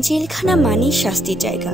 জেলখানা মানেই শাস্তির জায়গা।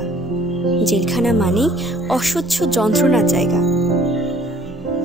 জেলখানা মানেই অসহ্য যন্ত্রণার জায়গা।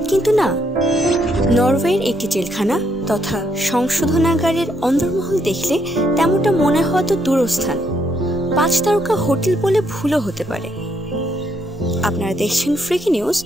কিন্তু না, নরওয়ের একটি জেলখানা তথা সংশোধনাগারের অন্দরমহল দেখলে তেমনটা মনে হওয়া তো দূরস্থান। পাঁচ তারকা হোটেল বলে ভুলও হতে পারে। আপনারা দেখছেন ফ্রিকি নিউজ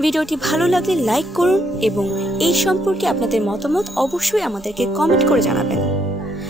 ভিডিওটি ভালো লাগলে লাইক করুন এবং এই সম্পর্কে আপনাদের মতামত অবশ্যই আমাদেরকে কমেন্ট করে জানাবেন।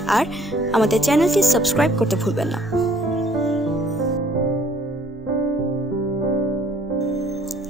আর আমাদের চ্যানেলটি সাবস্ক্রাইব করতে ভুলবেন না।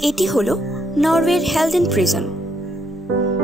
এটি হলো নরওয়ের হেলদেন প্রিজন।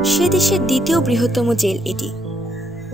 সে দেশের দ্বিতীয় বৃহত্তম জেল এটি।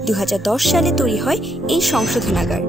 দুহাজার দশ সালে তৈরি হয় এই সংশোধনাগার।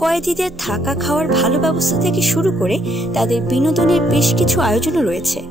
কয়েদিদের থাকা খাওয়ার ভালো ব্যবস্থা থেকে শুরু করে তাদের বিনোদনের বেশ কিছু আয়োজনও রয়েছে।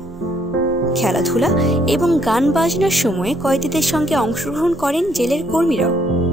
খেলাধুলা এবং গান বাজনার সময়ে কয়েদিদের সঙ্গে অংশগ্রহণ করেন জেলের কর্মীরাও।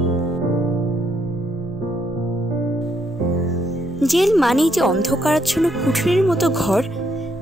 জেল মানেই যে অন্ধকারাচ্ছন্ন কুঠুরির মতো ঘর,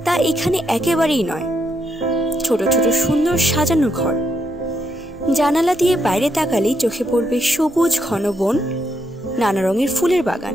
তা এখানে একেবারেই নয়। ছোট ছোট, সুন্দর সাজানো ঘর। জানালা দিয়ে বাইরে তাকালেই চোখে পড়বে সবুজ ঘন বন, নানা রঙের ফুলের বাগান।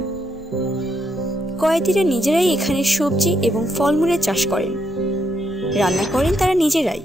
কয়েদিরা নিজেরাই এখানে সবজি এবং ফলমূলের চাষ করেন। রান্না করেন তারা নিজেরাই।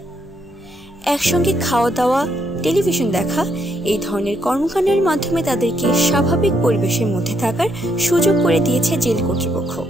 একসঙ্গে খাওয়া দাওয়া টেলিভিশন দেখা এই ধরনের কর্মকাণ্ডের মাধ্যমে তাদেরকে স্বাভাবিক পরিবেশের মধ্যে থাকার সুযোগ করে দিয়েছে জেল কর্তৃপক্ষ।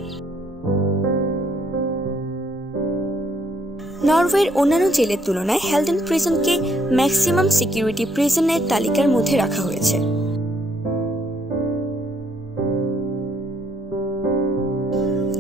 নরওয়ের অন্যান্য জেলের তুলনায় হেলডেন প্রিজনকে ম্যাক্সিমাম সিকিউরিটি প্রিজনের তালিকার মধ্যে রাখা হয়েছে।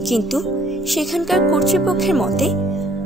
কিন্তু সেখানকার কর্তৃপক্ষের মতে,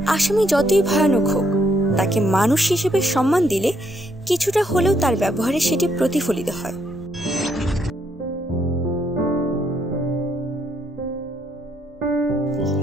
আসামি যতই ভয়ানক হোক তাকে মানুষ হিসেবে সম্মান দিলে কিছুটা হলেও তার ব্যবহারে সেটি প্রতিফলিত হয়।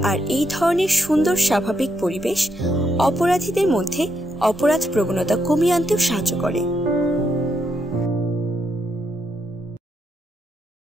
আর এই ধরনের সুন্দর স্বাভাবিক পরিবেশ অপরাধীদের মধ্যে অপরাধ প্রবণতা কমিয়ে আনতেও সাহায্য করে।